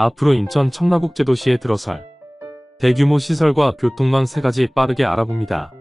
앞으로 인천 청라국제도시에 들어설 대규모 시설과 교통망 세 가지 빠르게 알아봅니다.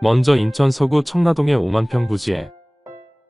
먼저 인천 서구 청라동의 5만 평 부지에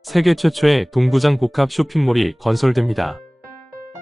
세계 최초의 동구장 복합 쇼핑몰이 건설됩니다.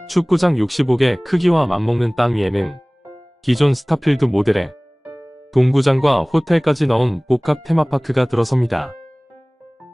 축구장 65개 크기와 맞먹는 땅 위에는 기존 스타필드 모델의 동구장과 호텔까지 넣은 복합 테마파크가 들어섭니다.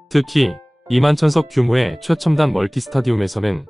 특히 2만 천석 규모의 최첨단 멀티스타디움에서는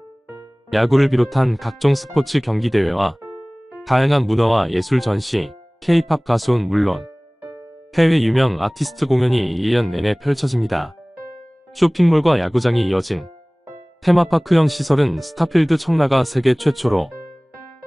야구를 비롯한 각종 스포츠 경기 대회와 다양한 문화와 예술 전시, K-팝 가수는 물론 해외 유명 아티스트 공연이 1년 내내 펼쳐집니다. 쇼핑몰과 야구장이 이어진 테마파크형 시설은 스타필드 청라가 세계 최초로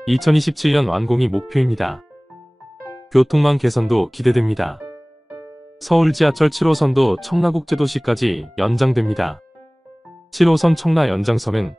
2027년 완공이 목표입니다. 교통망 개선도 기대됩니다. 서울 지하철 7호선도 청라국제도시까지 연장됩니다. 7호선 청라 연장선은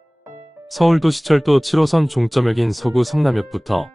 서울도시철도 7호선 종점역인 서구 성남역부터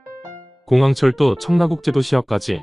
공항철도 청라국제도시역까지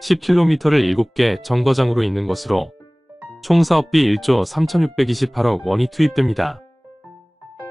10km를 7개 정거장으로 있는 것으로 총 사업비 1조 3,628억 원이 투입됩니다.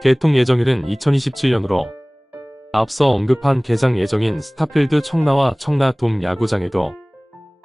개통 예정일은 2027년으로 앞서 언급한 개장 예정인 스타필드 청라와 청라돔 야구장에도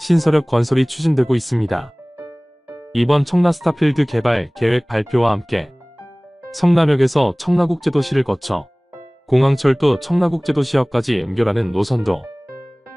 신설역 건설이 추진되고 있습니다. 이번 청라 스타필드 개발 계획 발표와 함께 성남역에서 청라국제도시를 거쳐 공항철도 청라국제도시역까지 연결하는 노선도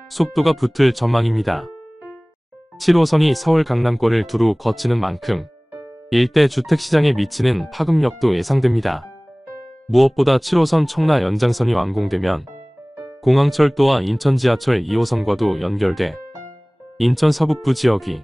속도가 붙을 전망입니다. 7호선이 서울 강남권을 두루 거치는 만큼 일대 주택시장에 미치는 파급력도 예상됩니다. 무엇보다 7호선 청라 연장선이 완공되면 공항철도와 인천 지하철 2호선과도 연결돼 인천 서북부 지역이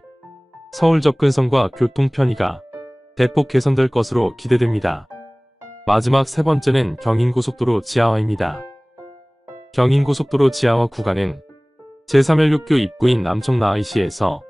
서울 접근성과 교통 편의가 대폭 개선될 것으로 기대됩니다. 마지막 세 번째는 경인고속도로 지하화입니다. 경인고속도로 지하화 구간은 제316교 입구인 남청라 IC에서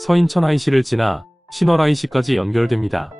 서인천 IC를 지나 신월 IC까지 연결됩니다.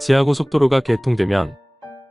지하고속도로가 개통되면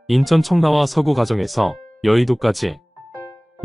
인천 청라와 서구 가정에서 여의도까지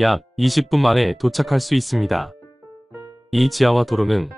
약 20분 만에 도착할 수 있습니다. 이 지하화 도로는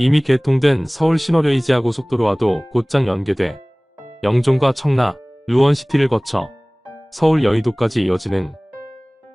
이미 개통된 서울 신월여의 지하고속도로와도 곧장 연계돼 영종과 청라, 루원시티를 거쳐 서울 여의도까지 이어지는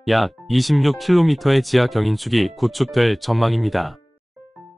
약 26km의 지하 경인축이 구축될 전망입니다.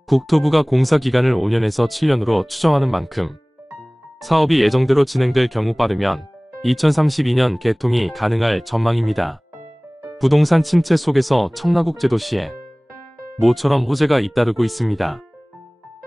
국토부가 공사 기간을 5년에서 7년으로 추정하는 만큼 사업이 예정대로 진행될 경우 빠르면 2032년 개통이 가능할 전망입니다. 부동산 침체 속에서 청라국제도시에 모처럼 호재가 잇따르고 있습니다.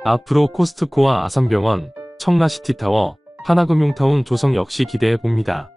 앞으로 코스트코와 아산병원, 청라시티타워, 하나금융타운 조성 역시 기대해 봅니다.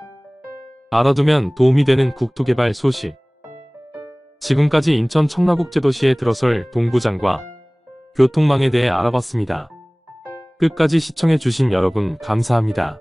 알아두면 도움이 되는 국토개발 소식. 지금까지 인천 청라국제도시에 들어설 동구장과 교통망에 대해 알아봤습니다. 끝까지 시청해주신 여러분 감사합니다.